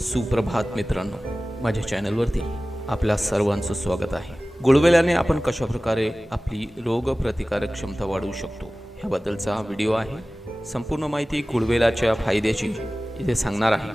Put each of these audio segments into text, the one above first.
सुप्रभात मित्रांनो माझ्या चॅनलवरती आपल्या सर्वांचं स्वागत आहे. गुळवेल्याने आपण कशाप्रकारे आपली रोगप्रतिकारक क्षमता वाढवू शकतो ह्याबद्दलचा हा व्हिडिओ आहे. संपूर्ण माहिती गुळवेलाच्या फायद्याची इथे सांगणार आहे.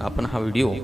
आपण हा व्हिडिओ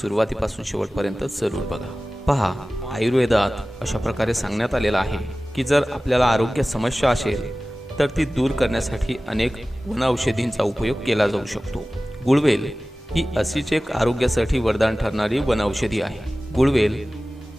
सुरुवातीपासून शेवटपर्यंत जरूर बघा. पहा आयुर्वेदात अशा प्रकारे सांगण्यात आलेलं आहे की जर आपल्याला आरोग्य समस्या असेल तर ती दूर करण्यासाठी अनेक वनौषधींचा उपयोग केला जाऊ शकतो. गुळवेल ही अशीच एक आरोग्यासाठी वरदान ठरणारी वनौषधी आहे. गुळवेल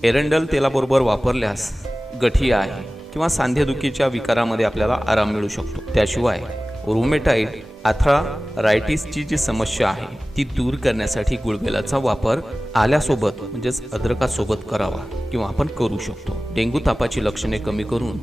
एरंडल तेलाबरोबर वापरल्यास गठिया आहे किंवा सांधेदुखीच्या विकारामध्ये आपल्याला आराम मिळू शकतो. त्याशिवाय रोमेटाईड आथ्रारायटिसची जी समस्या आहे ती दूर करण्यासाठी गुळवेलाचा वापर आल्यासोबत म्हणजेच अद्रकासोबत करावा किंवा आपण करू शकतो. डेंग्यू तापाची लक्षणे कमी करून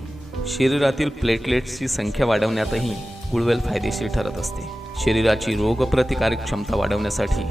शरीरातील प्लेटलेट्सची संख्या वाढवण्यातही गुळवेल फायदेशीर ठरत असते. शरीराची रोगप्रतिकारक क्षमता वाढवण्यासाठी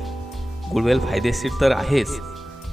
गुळवेल फायदेशीर तर आहेच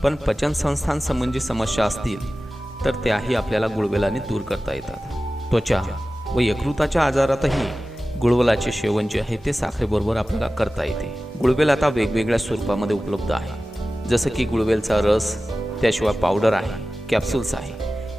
पण पचन संस्थांसंबंधी समस्या असतील तर त्याही आपल्याला गुळवेलाने दूर करता येतात. त्वचा व यकृताच्या आजारातही गुळवेलाचे सेवन जे आहे ते साखरेबरोबर आपल्याला करता येते. गुळवेल आता वेगवेगळ्या स्वरूपामध्ये उपलब्ध आहे. जसं की गुळवेलचा रस त्याशिवाय पावडर आहे कॅप्सूल्स आहे.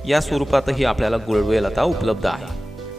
या स्वरूपातही आपल्याला गुळवेल आता उपलब्ध आहे.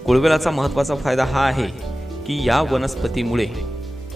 गुळवेलाचा महत्त्वाचा फायदा हा आहे की या वनस्पतीमुळे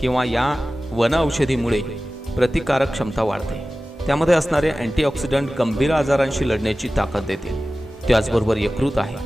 किंवा या वन औषधीमुळे प्रतिकारक क्षमता वाढते. त्यामध्ये असणारे अँटीऑक्सिडंट गंभीर आजारांशी लढण्याची ताकद देते. त्याचबरोबर यकृत आहे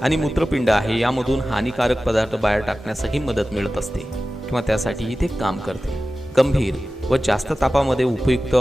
आणि मूत्रपिंड आहे. यामधून हानिकारक पदार्थ बाहेर टाकण्यासही मदत मिळत असते किंवा त्यासाठीही ते काम करते. गंभीर व जास्त तापामध्ये उपयुक्त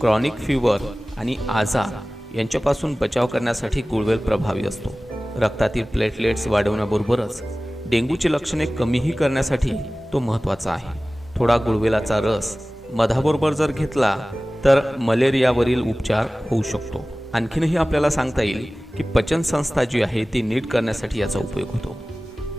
क्रॉनिक फिवर आणि आजार यांच्यापासून बचाव करण्यासाठी गुळवेल प्रभावी असतो. रक्तातील प्लेटलेट्स वाढवण्याबरोबरच डेंग्यूची लक्षणे कमीही करण्यासाठी तो महत्त्वाचा आहे. थोडा गुळवेलाचा रस मधाबरोबर जर घेतला तर मलेरियावरील उपचार होऊ शकतो. आणखीनही आपल्याला सांगता येईल की पचन संस्था जी आहे ती नीट करण्यासाठी याचा उपयोग होतो.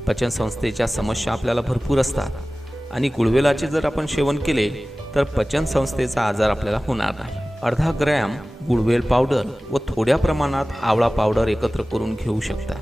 पचन संस्थेच्या समस्या आपल्याला भरपूर असतात आणि गुळवेलाचे जर आपण सेवन केले तर पचन संस्थेचा आजार आपल्याला होणार नाही. अर्धा ग्रॅम गुळवेल पावडर व थोड्या प्रमाणात आवळा पावडर एकत्र करून घेऊ शकता.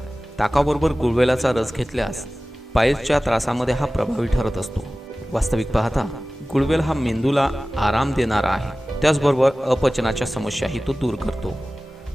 ताकाबरोबर गुळवेलाचा रस घेतल्यास पायसच्या त्रासामध्ये हा प्रभावी ठरत असतो. वास्तविक पाहता गुळवेल हा मेंदूला आराम देणारा आहे. त्याचबरोबर अपचनाच्या समस्याही तो दूर करतो.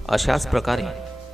अशाच प्रकारे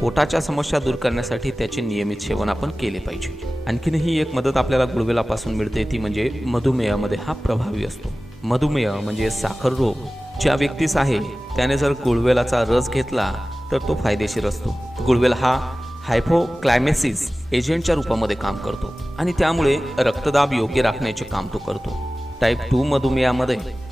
पोटाच्या समस्या दूर करण्यासाठी त्याचे नियमित सेवन आपण केले पाहिजे. आणखीनही एक मदत आपल्याला गुळवेलापासून मिळते ती म्हणजे मधुमेहामध्ये हा प्रभावी असतो. मधुमेह म्हणजे साखर रोग. ज्या व्यक्तीस आहे त्याने जर गुळवेलाचा रस घेतला तर तो फायदेशीर असतो. गुळवेल हा हायफोक्लायमेसिस एजंटच्या रूपामध्ये काम करतो आणि त्यामुळे रक्तदाब योग्य राखण्याचे काम तो करतो. टाईप टू मधुमेहामध्ये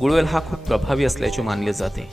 गुळवेल हा खूप प्रभावी असल्याचे मानले जाते.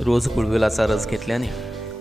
रोज गुळवेलाचा रस घेतल्याने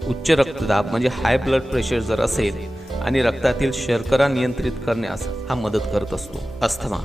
उच्च रक्तदाब म्हणजे हाय ब्लड प्रेशर जर असेल आणि रक्तातील शर्करा नियंत्रित करण्यास हा मदत करत असतो. अस्थमा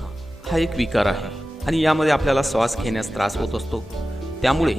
हा एक विकार आहे आणि यामध्ये आपल्याला श्वास घेण्यास त्रास होत असतो. त्यामुळे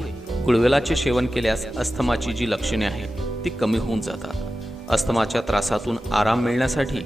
गुळवेलाचे सेवन केल्यास अस्थमाची जी लक्षणे आहेत ती कमी होऊन जातात. अस्थमाच्या त्रासातून आराम मिळण्यासाठी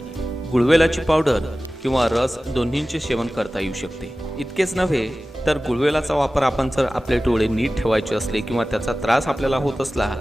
गुळवेलाची पावडर किंवा रस दोन्हींचे सेवन करता येऊ शकते. इतकेच नव्हे तर गुळवेलाचा वापर आपण जर आपले डोळे नीट ठेवायचे असले किंवा त्याचा त्रास आपल्याला होत असला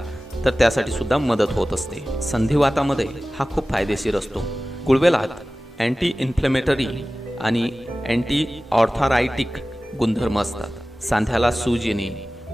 तर त्यासाठी सुद्धा मदत होत असते. संधिवातामध्ये हा खूप फायदेशीर असतो. गुळवेलात अँटी इन्फ्लेमेटरी आणि अँटी ऑर्थारायटिक गुणधर्म असतात. सांध्याला सूज येणे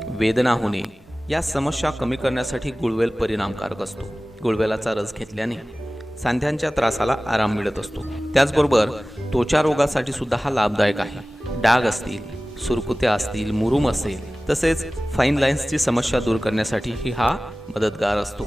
वेदना होणे या समस्या कमी करण्यासाठी गुळवेल परिणामकारक असतो. गुळवेलाचा रस घेतल्याने सांध्यांच्या त्रासाला आराम मिळत असतो. त्याचबरोबर त्वचा रोगासाठी सुद्धा हा लाभदायक आहे. डाग असतील सुरकुत्या असतील मुरुम असेल तसेच फाईन लाईन्सची समस्या दूर करण्यासाठीही हा मदतगार असतो.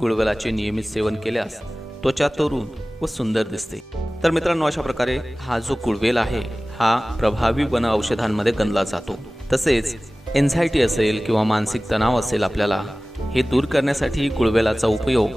गुळवेलाचे नियमित सेवन केल्यास त्वचा तरुण व सुंदर दिसते. तर मित्रांनो अशा प्रकारे हा जो गुळवेल आहे हा प्रभावी वन औषधांमध्ये गणला जातो. तसेच एन्झायटी असेल किंवा मानसिक तणाव असेल आपल्याला हे दूर करण्यासाठी गुळवेलाचा उपयोग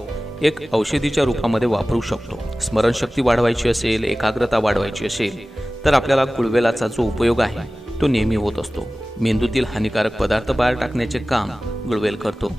एक औषधीच्या रूपामध्ये वापरू शकतो. स्मरणशक्ती वाढवायची असेल एकाग्रता वाढवायची असेल तर आपल्याला गुळवेलाचा जो उपयोग आहे तो नेहमी होत असतो. मेंदूतील हानिकारक पदार्थ बाहेर टाकण्याचे काम गुळवेल करतो.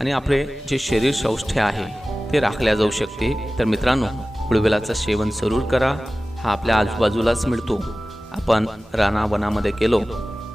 आणि आपले जे शरीर सौष्ठ्य आहे ते राखल्या जाऊ शकते. तर मित्रांनो गुळवेलाचं सेवन जरूर करा. हा आपल्या आजूबाजूलाच मिळतो. आपण रानावनामध्ये गेलो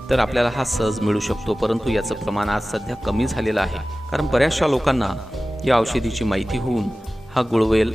तर आपल्याला हा सहज मिळू शकतो परंतु याचं प्रमाण आज सध्या कमी झालेलं आहे. कारण बऱ्याचशा लोकांना या औषधीची माहिती होऊन हा गुळवेल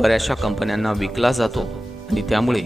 बऱ्याचशा कंपन्यांना विकला जातो आणि त्यामुळे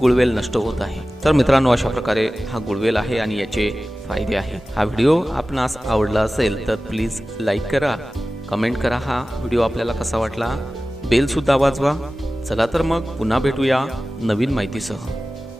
गुळवेल नष्ट होत आहे. तर मित्रांनो अशा प्रकारे हा गुळवेल आहे आणि याचे फायदे आहेत. हा व्हिडिओ आपणास आवडला असेल तर प्लीज लाईक करा कमेंट करा. हा व्हिडिओ आपल्याला कसा वाटला बेलसुद्धा वाजवा. चला तर मग पुन्हा भेटूया नवीन माहितीसह.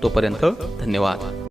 तोपर्यंत धन्यवाद.